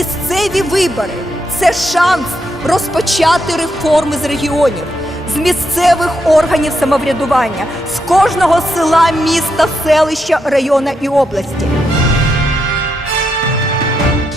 Місцеві вибори це шанс розпочати реформи з регіонів, з місцевих органів самоврядування, з кожного села, міста, селища, району і області.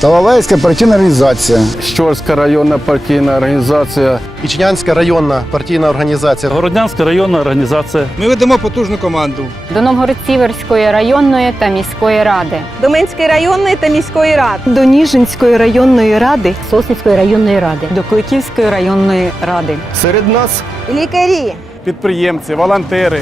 Талалейська партійна організація. Щорська районна партійна організація. Ічнянська районна партійна організація. Городнянська районна організація. Ми ведемо потужну команду. до Новгород-Сіверської районної та міської ради. до Минської районної та міської ради. до Ніжинської районної ради, Соснівської районної ради. до Кликівської районної ради. Серед нас Лікарі, Підприємці, волонтери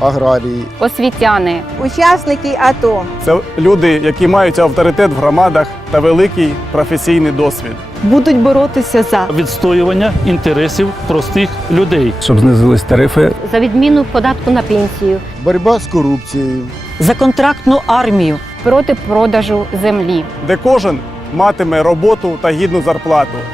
Аграрії. Освітяни, учасники АТО. це люди, які мають авторитет в громадах та великий професійний досвід. Будуть боротися за Відстоювання інтересів простих людей. Щоб знизились тарифи. за відміну податку на пенсію, Боротьба з корупцією. за контрактну армію, проти продажу землі. де кожен матиме роботу та гідну зарплату.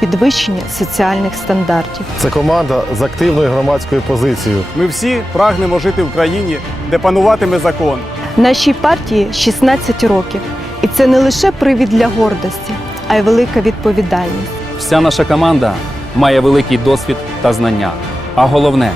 підвищення соціальних стандартів. це команда з активною громадською позицією. Ми всі прагнемо жити в країні, де пануватиме закон. Нашій партії 16 років, і це не лише привід для гордості, а й велика відповідальність. Вся наша команда має великий досвід та знання. А головне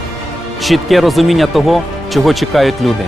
чітке розуміння того, чого чекають люди,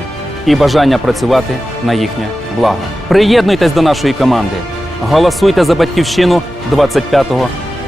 і бажання працювати на їхнє благо. Приєднуйтесь до нашої команди. Голосуйте за батьківщину 25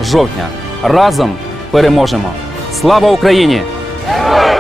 жовтня. Разом переможемо! Слава Україні! Героям